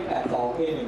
M82 A1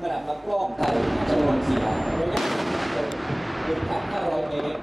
ขนาดลำกล้องไต่จำนวน4อันระยะ1,500 เมตร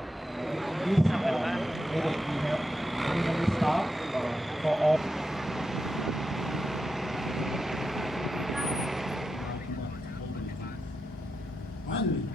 Finally,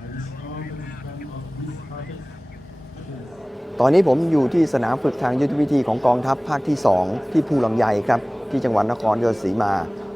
I discovered the strength of this project. ตอนนี้ผมอยู่ที่สนามฝึกทางยุทธวิธีของกองทัพภาคที่ 2 ที่ภูหลังใหญ่ครับ ที่จังหวัดนครราชสีมา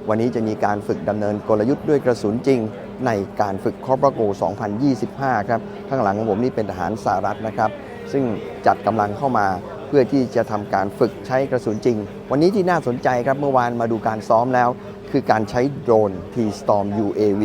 วันนี้จะมีการฝึกดำเนินกลยุทธ์ด้วยกระสุนจริง ในการฝึกคอปราโก 2025 ครับ ข้างหลังของผมนี่เป็นทหารสหรัฐนะครับ ซึ่งจัดกำลังเข้ามาเพื่อที่จะทำการฝึกใช้กระสุนจริง วันนี้ที่น่าสนใจครับเมื่อวานมาดูการซ้อมแล้ว คือการใช้โดรน T-Storm UAV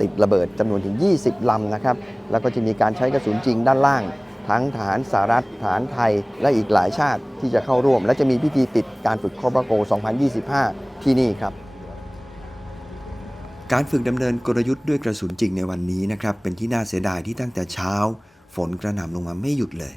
ติดระเบิดจำนวนถึง 20ลำนะครับ แล้วก็จะมีการใช้กระสุนจริงด้านล่าง ทั้งฐานสหรัฐฐานไทย และอีกหลายชาติที่จะเข้าร่วม และจะมีพิธีปิดการฝึกคอปราโก 2025 ที่นี่ครับ การฝึกดำเนินกลยุทธ์ด้วยกระสุนจริงในวันนี้นะครับเป็นที่น่าเสียดายที่ตั้งแต่เช้า ฝนกระหน่ำลงมาไม่หยุดเลย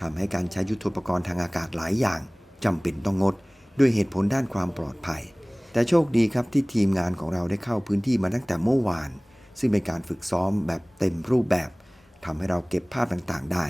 ทำให้การใช้ยุทธปกรณ์ทางอากาศหลายอย่างจำเป็นต้องงด ด้วยเหตุผลด้านความปลอดภัย แต่โชคดีครับที่ทีมงานของเราได้เข้าพื้นที่มาตั้งแต่เมื่อวาน ซึ่งเป็นการฝึกซ้อมแบบเต็มรูปแบบทำให้เราเก็บภาพต่างๆ ได้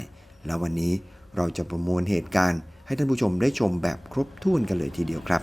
แล้ววันนี้เราจะประมวลเหตุการณ์ ให้ท่านผู้ชมได้ชมแบบครบถ้วนกันเลยทีเดียวครับ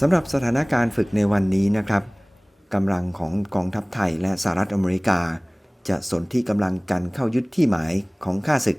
สำหรับสถานการณ์ฝึกในวันนี้นะครับกำลังของกองทัพไทยและสหรัฐอเมริกา จะสนที่กำลังกันเข้ายึดที่หมายของข้าศึก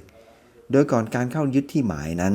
โดยก่อนการเข้ายึดที่หมายนั้น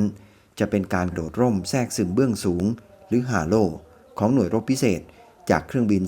จะเป็นการโดดร่มแทรกซึมเบื้องสูง หรือฮาโล ของหน่วยรบพิเศษ จากเครื่องบิน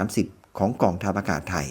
430 ของกองทัพอากาศไทย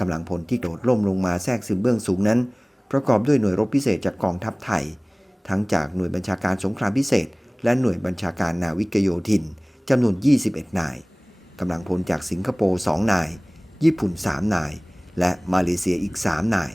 กำลังพลที่โดดล่มลงมาแทรกซึมเบื้องสูงนั้น ประกอบด้วยหน่วยรบพิเศษจากกองทัพไทย ทั้งจากหน่วยบัญชาการสงครามพิเศษ และหน่วยบัญชาการนาวิกโยธินจำนวน 21 นายกำลังพลจากสิงคโปร์ 2 นาย ญี่ปุ่น 3 นาย และมาเลเซียอีก 3 นาย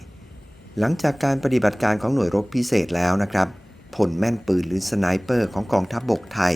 หลังจากการปฏิบัติการของหน่วยรบพิเศษแล้วนะครับพลแม่นปืนหรือสไนเปอร์ของกองทัพบบกไทย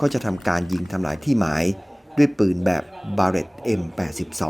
ก็จะทำการยิงทำลายที่หมาย ด้วยปืนแบบ b a r r e t t M82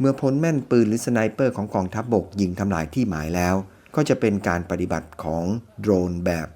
เมื่อพ้นแม่นปืนหรือสไนเปอร์ของกองทัพบบกยิงทำลายที่หมายแล้ว ก็จะเป็นการปฏิบัติของโดรนแบบ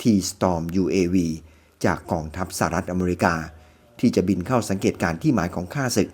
T-Storm UAV จากกองทัพสหรัฐอเมริกา ที่จะบินเข้าสังเกตการณ์ที่หมายของข้าศึก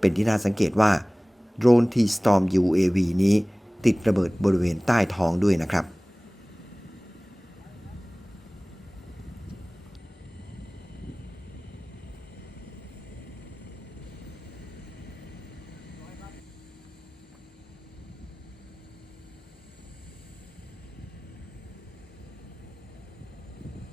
เป็นที่น่าสังเกตว่าโดรน T-Storm UAV นี้ติดระเบิดบริเวณใต้ท้องด้วยนะครับ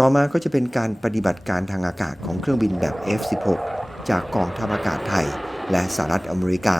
ต่อมาก็จะเป็นการปฏิบัติการทางอากาศของเครื่องบินแบบ F-16 จากกองทัพอากาศไทย และสหรัฐอเมริกา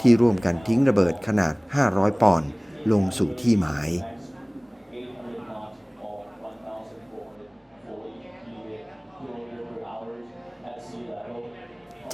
ที่ร่วมกันทิ้งระเบิดขนาด 500 ปอนด์ลงสู่ที่หมาย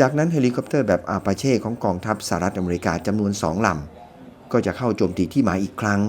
จากนั้นเฮลิคอปเตอร์แบบอาปาเช่ของกองทัพสหรัฐอเมริกาจำนวน2ลำก็จะเข้าโจมตีที่หมายอีกครั้ง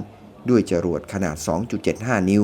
ด้วยจรวดขนาด 2.75 นิ้ว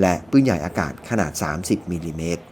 และปืนใหญ่อากาศขนาด 30มิลลิเมตร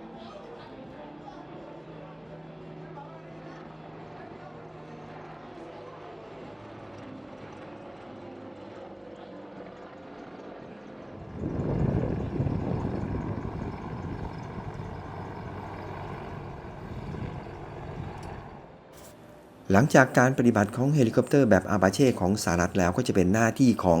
หลังจากการปฏิบัติของเฮลิคอปเตอร์แบบอาบาเช่ของสหรัฐแล้วก็จะเป็นหน้าที่ของ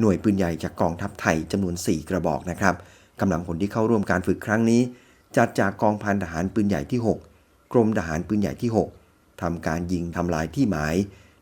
หน่วยปืนใหญ่จากกองทัพไทยจำนวน 4 กระบอกนะครับกำลังพลที่เข้าร่วมการฝึกครั้งนี้ จัดจากกองพันทหารปืนใหญ่ที่ 6 กรมทหารปืนใหญ่ที่ 6ทำการยิงทำลายที่หมาย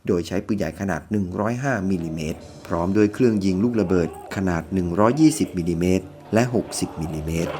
โดยใช้ปืนใหญ่ขนาด 105มิลลิเมตรพร้อมด้วยเครื่องยิงลูกระเบิดขนาด 120มิลลิเมตรและ 60มิลลิเมตร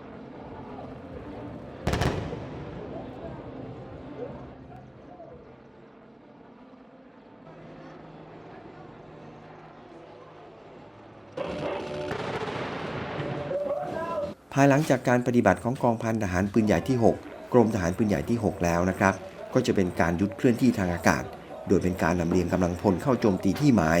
ลังจากการปฏิบัติของกองพันทหารปืนใหญ่ที่ 6 กรมทหารปืนใหญ่ที่ 6 แล้วนะครับ ก็จะเป็นการยุดเคลื่อนที่ทางอากาศ โดยเป็นการลำเลียงกำลังพลเข้าโจมตีที่หมาย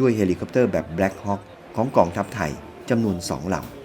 ด้วยเฮลิคอปเตอร์แบบ Black Hawk ของกองทัพไทยจำนวน 2ลำ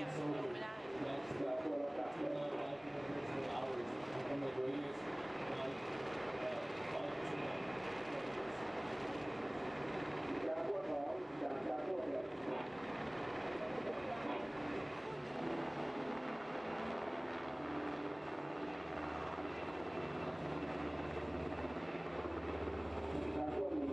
Thank.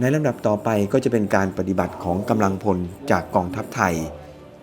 ในลำดับต่อไปก็จะเป็นการปฏิบัติของกำลังพลจากกองทัพไทย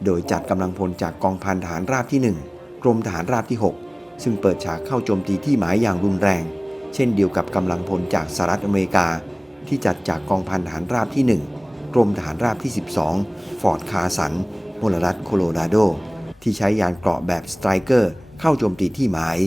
โดยจัดกำลังพลจากกองพันทหารราบที่ 1 กรมทหารราบที่ 6 ซึ่งเปิดฉากเข้าโจมตีที่หมายอย่างรุนแรง เช่นเดียวกับกำลังพลจากสหรัฐอเมริกา ที่จัดจากกองพันทหารราบที่ 1 กรมทหารราบที่ 12 ฟอร์ดคาสันมลรัฐโคโลราโด ที่ใช้ยานเกราะแบบสไตรเกอร์เข้าโจมตีที่หมาย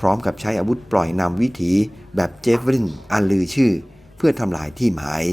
พร้อมกับใช้อาวุธปล่อยนำวิถีแบบเจฟรินอันลือชื่อ พื่อทำลายที่หมาย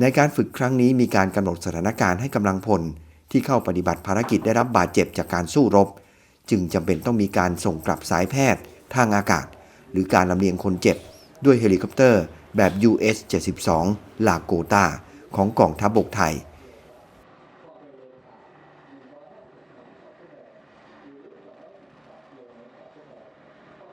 ในการฝึกครั้งนี้มีการกำหนดสถานการณ์ให้กำลังพลที่เข้าปฏิบัติภารกิจได้รับบาดเจ็บจากการสู้รบ จึงจำเป็นต้องมีการส่งกลับสายแพทย์ ทางอากาศ หรือการลำเลียงคนเจ็บ ด้วยเฮลิคอปเตอร์แบบ US-72 ลาโกตาของกองทัพบบกไทย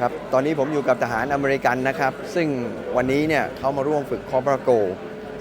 ครับ ตอนนี้ผมอยู่กับทหารอเมริกันนะครับ ซึ่งวันนี้เนี่ยเขามาร่วมฝึกคอปราโก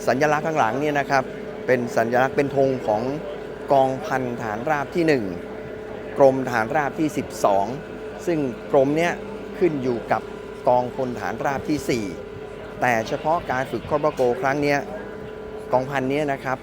สัญลักษณ์ข้างหลังเนี่ยนะครับ เป็นสัญลักษณ์เป็นธงของกองพันฐานราบที่ 1 กรมฐานราบที่ 12 ซึ่งกรมเนี้ยขึ้นอยู่กับกองพลฐานราบที่ 4 แต่เฉพาะการฝึกคอปราโกครั้งเนี้ยกองพันเนี้ยนะครับ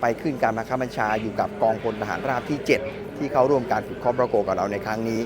ไปขึ้นการบังคับบัญชาอยู่กับกองพลทหารราบที่ 7 ที่เข้าร่วมการฝึกคอปราโกกับเราในครั้งนี้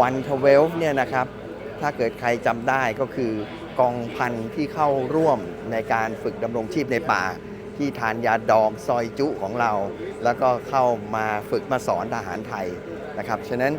วันทเวลเนี่ยนะครับ ถ้าเกิดใครจำได้ก็คือกองพันที่เข้าร่วมในการฝึกดำรงชีพในป่า ที่ทานยาดองซอยจุของเรา แล้วก็เข้ามาฝึกมาสอนทหารไทยนะครับฉะนั้น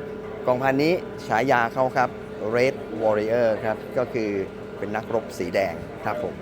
กองพันนี้ฉายาเขาครับ Red Warrior ครับก็คือเป็นนักรบสีแดงครับผม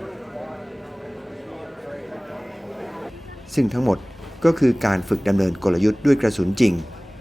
ซึ่งทั้งหมดก็คือการฝึกดำเนินกลยุทธ์ด้วยกระสุนจริง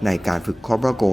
ในการฝึกคอ b ราโก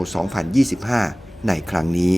2025 ในครั้งนี้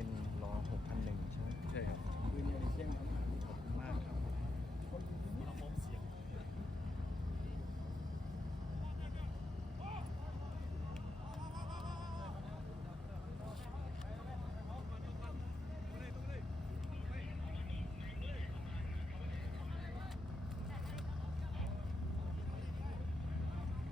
เป็นรอ6,001ใช่ไหมใช่ครับคือเนี่ยเชียงครับ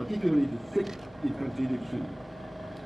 particularly the sick contradiction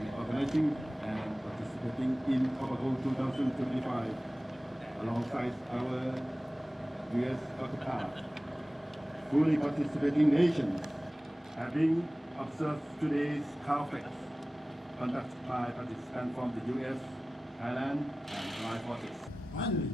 in organizing and participating in Protocol 2025 alongside our U.S. counterparts, fully participating nations, having observed today's conflict conducted by participants from the U.S., Thailand, and July forces. Finally,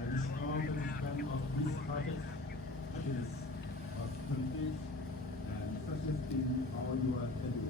I wish all participants of this CALFEX, is of countries 16, all you are telling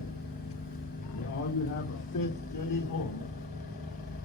all you have a faith journey home.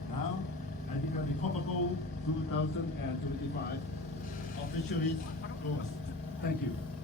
Now, I become the Copaco 2025 officially closed. Thank you.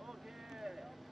Okay.